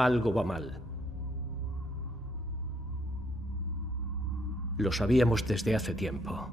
Algo va mal. Lo sabíamos desde hace tiempo.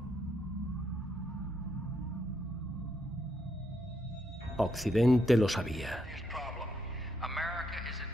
Occidente lo sabía. problem. America is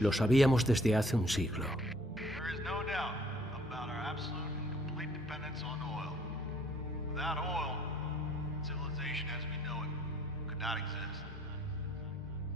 Lo sabíamos desde hace un siglo.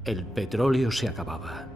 El petróleo se acababa.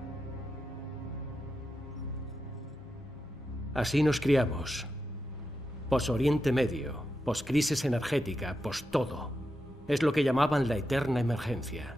Así nos criamos. Pos Oriente Medio, pos crisis energética, pos todo. Es lo que llamaban la eterna emergencia.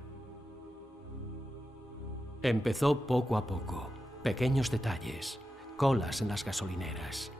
Empezó poco a poco, pequeños detalles, colas en las gasolineras.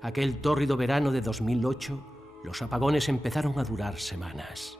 Aquel tórrido verano de 2008, los apagones empezaron a durar semanas.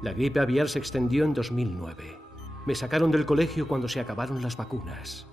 La gripe aviar se extendió en 2009. Me sacaron del colegio cuando se acabaron las vacunas.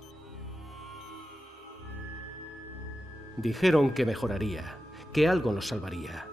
Dijeron que mejoraría, que algo nos salvaría.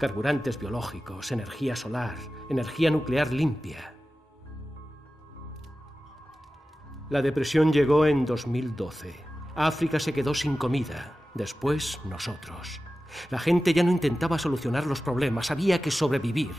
Carburantes biológicos, energía solar, energía nuclear limpia. La depresión llegó en 2012. África se quedó sin comida. Después, nosotros. La gente ya no intentaba solucionar los problemas, sabía que sobrevivir.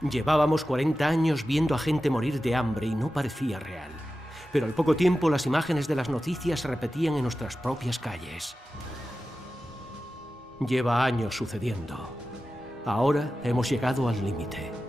Llevábamos 40 años viendo a gente morir de hambre y no parecía real. Pero al poco tiempo las imágenes de las noticias se repetían en nuestras propias calles. Lleva años sucediendo. Ahora hemos llegado al límite.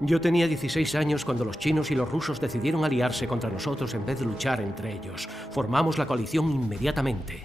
Yo tenía 16 años cuando los chinos y los rusos decidieron aliarse contra nosotros en vez de luchar entre ellos. Formamos la coalición inmediatamente.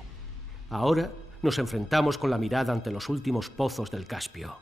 Ahora nos enfrentamos con la mirada ante los últimos pozos del Caspio.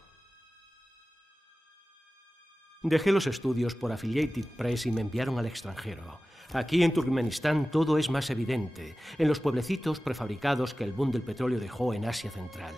Dejé los estudios por Affiliated Press y me enviaron al extranjero. Aquí en Turkmenistán todo es más evidente, en los pueblecitos prefabricados que el boom del petróleo dejó en Asia Central.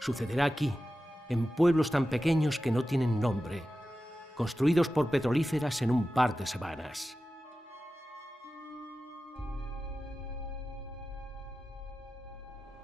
Sucederá aquí, en pueblos tan pequeños que no tienen nombre, construidos por petrolíferas en un par de semanas.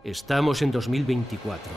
Estamos en 2024,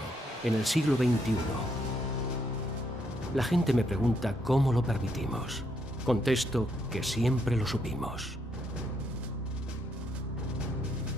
en el siglo XXI. La gente me pregunta cómo lo permitimos. Contesto que siempre lo supimos.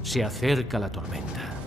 Se acerca la tormenta.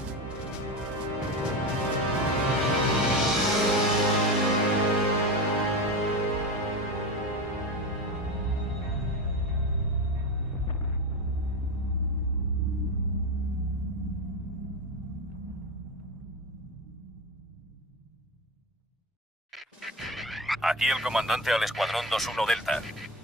Aquí el comandante al escuadrón 21 Delta.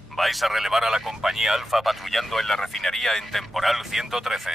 Vais a relevar a la compañía Alfa patrullando en la refinería en temporal 113.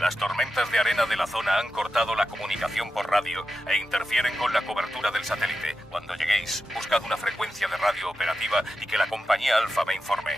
Las tormentas de arena de la zona han cortado la comunicación por radio e interfieren con la cobertura del satélite. Cuando lleguéis, buscad una frecuencia de radio operativa y que la compañía Alfa me informe.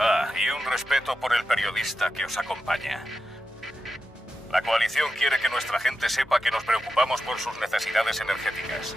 Ah, y un respeto por el periodista que os acompaña. La coalición quiere que nuestra gente sepa que nos preocupamos por sus necesidades energéticas.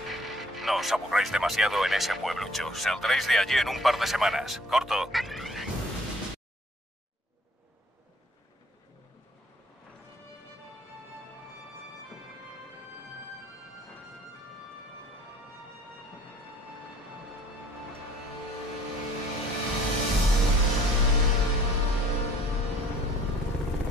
No os aburráis demasiado en ese pueblucho. Saldréis de allí en un par de semanas. Corto.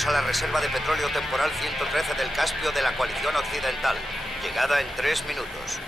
Vamos a la reserva de petróleo temporal 113 del Caspio de la coalición occidental. Llegada en tres minutos.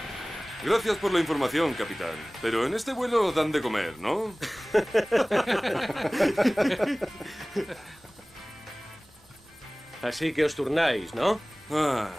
Gracias por la información, capitán. Pero en este vuelo dan de comer, ¿no? Así que os turnáis, ¿no? Ah,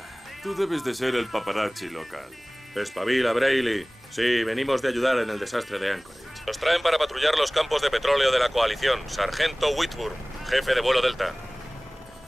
tú debes de ser el paparazzi local. Espabila, Brayley. Sí, venimos de ayudar en el desastre de Anchorage. Nos traen para patrullar los campos de petróleo de la coalición. Sargento Whitburn, jefe de vuelo Delta.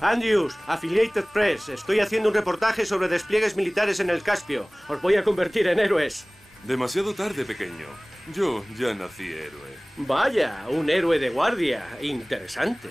Andrews, Affiliated Press. Estoy haciendo un reportaje sobre despliegues militares en el Caspio. Os voy a convertir en héroes. Demasiado tarde, pequeño. Yo ya nací héroe. Vaya, un héroe de guardia. Interesante.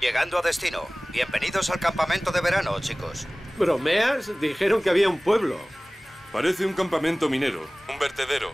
Llegando a destino. Bienvenidos al campamento de verano, chicos. ¿Bromeas? Dijeron que había un pueblo. Parece un campamento minero. Un vertedero.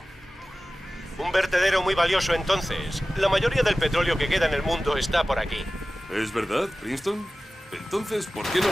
Un vertedero muy valioso entonces. La mayoría del petróleo que queda en el mundo está por aquí. ¿Es verdad, Princeton? Entonces, ¿por qué no...?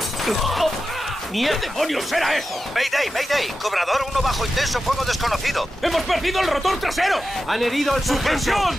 ¡Ni el demonios era eso! Mayday, Mayday. Cobrador 1 bajo intenso fuego desconocido. ¡Hemos perdido el rotor trasero! ¡Han herido al! ¡Presión!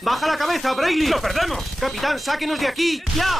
¡Baja la cabeza, Brayley! ¡Lo perdemos! ¡Capitán, sáquenos de aquí! ¡Ya!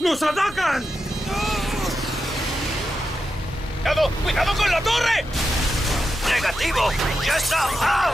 ¡Nos atacan! ¡Cuidado! ¡Cuidado con la torre! ¡Negativo! ¡Ya está! ¡Ah!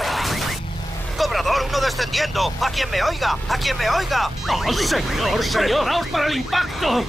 Cobrador 1 descendiendo. ¡A quien me oiga! ¡A quien me oiga! ¡Oh, señor, señor! ¡Preparaos para el impacto!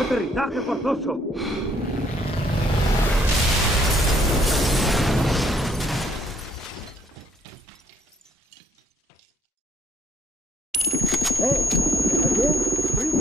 ¡Aterrizaje forzoso!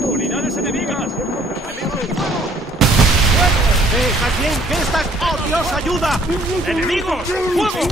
¡Unidades enemigas! ¡Eh, Jacien! ¿Qué estás...? ¡Oh, Dios, ayuda! ¡Enemigos! ¡Fuego! ¿Aún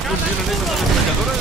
funcionan esas ametralladoras?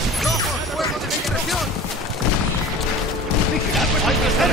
¡Hay que establecer un perímetro y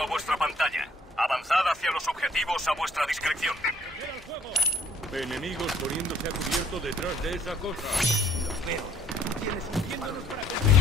a vuestra pantalla. Avanzad hacia los objetivos a vuestra discreción. Enemigos poniéndose a cubierto detrás de esa cosa. Los veo. Tienes un para que.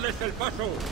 ¡Cortadles el paso!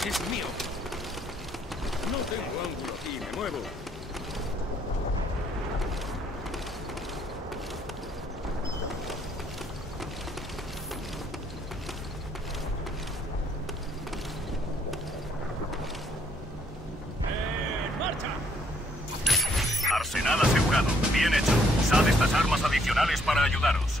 Para ayudaros.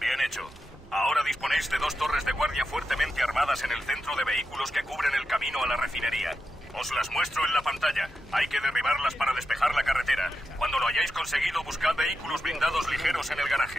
Bien hecho. Ahora disponéis de dos torres de guardia fuertemente armadas en el centro de vehículos que cubren el camino a la refinería. Os las muestro en la pantalla. Hay que derribarlas para despejar la carretera. Cuando lo hayáis conseguido, buscad vehículos blindados ligeros en el garaje.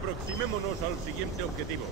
Aproximémonos al siguiente objetivo.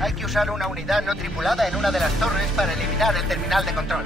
Hay que usar una unidad no tripulada en una de las torres para eliminar el terminal de control.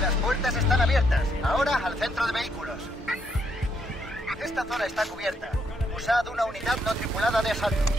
Las puertas están abiertas. Ahora al centro de vehículos. Esta zona está cubierta. Usad una unidad no tripulada de asalto.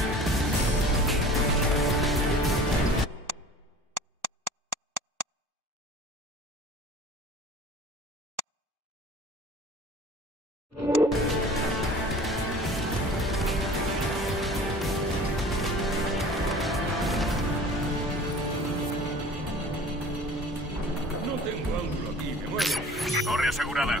Torre asegurada.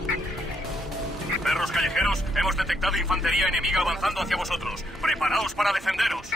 Perros callejeros, hemos detectado infantería enemiga avanzando hacia vosotros. Preparaos para defenderos.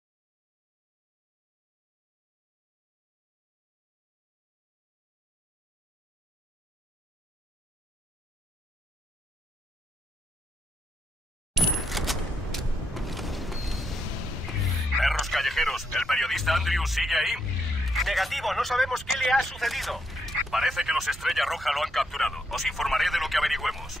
Periodista Andrews sigue ahí? Negativo, no sabemos qué le ha sucedido. Parece que los Estrella Roja lo han capturado. Os informaré de lo que averigüemos.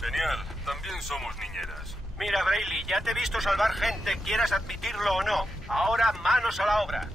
Genial. También somos niñeras. Mira, Brayley, ya te he visto salvar gente, quieras admitirlo o no. Ahora manos a la obra.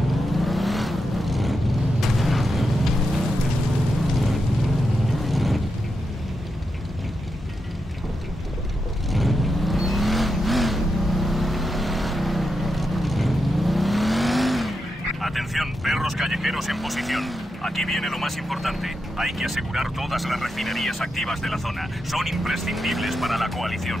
Las refinerías activas de la zona. Son imprescindibles para la coalición.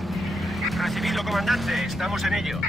Recibido, comandante. Estamos en ello.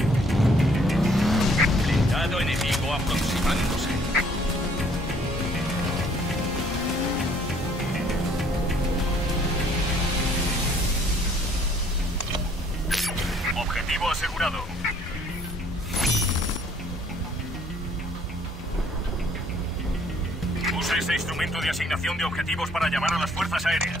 objetivos para llamar a las fuerzas aéreas.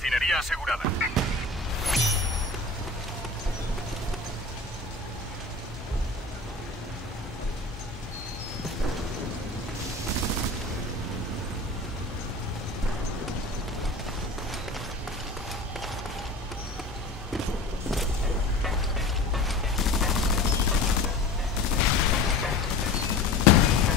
Refinería asegurada.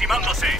Aproximándose.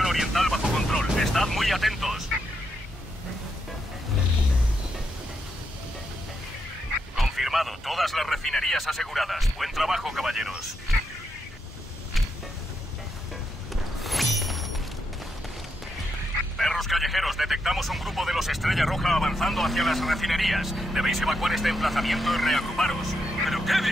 Oriental bajo control. Estad muy atentos.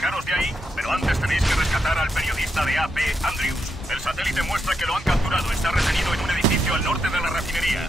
De ahí, pero antes tenéis que rescatar al periodista de AP, Andrews. El satélite muestra que lo han capturado. Está retenido en un edificio al norte de la refinería.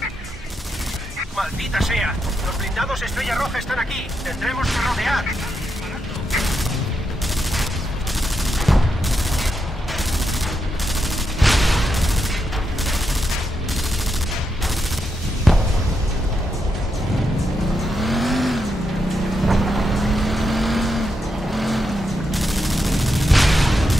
Maldita sea. Los blindados Estrella Roja están aquí. Tendremos que rodear.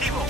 Objetivo.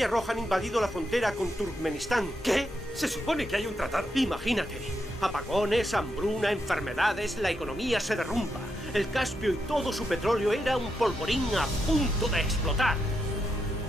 Estrella Roja han invadido la frontera con Turkmenistán. ¿Qué? Se supone que hay un tratado. Imagínate. Apagones, hambruna, enfermedades, la economía se derrumba. El Caspio y todo su petróleo era un polvorín a punto de explotar.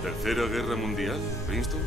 ¿Tercera Guerra Mundial, Princeton?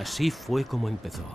Así fue como empezó.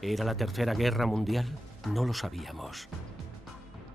¿Era la Tercera Guerra Mundial? No lo sabíamos.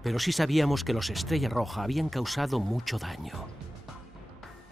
Pero sí sabíamos que los Estrella Roja habían causado mucho daño.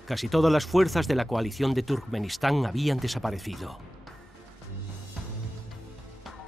Casi todas las fuerzas de la coalición de Turkmenistán habían desaparecido.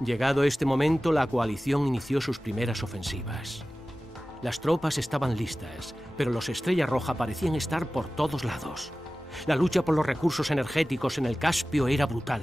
Llegado este momento, la coalición inició sus primeras ofensivas. Las tropas estaban listas, pero los Estrella Roja parecían estar por todos lados. La lucha por los recursos energéticos en el Caspio era brutal.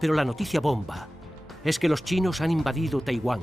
Pero la noticia bomba es que los chinos han invadido Taiwán.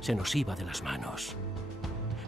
Se nos iba de las manos.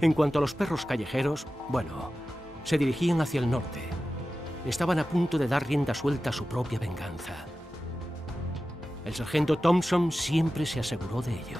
En cuanto a los perros callejeros, bueno, se dirigían hacia el norte. Estaban a punto de dar rienda suelta a su propia venganza. El sargento Thompson siempre se aseguró de ello.